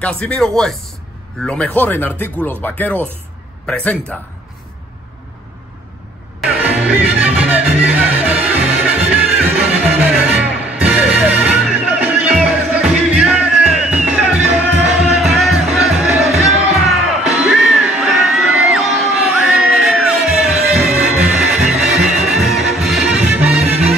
Casimiro West, lo mejor en artículos vaqueros, presenta.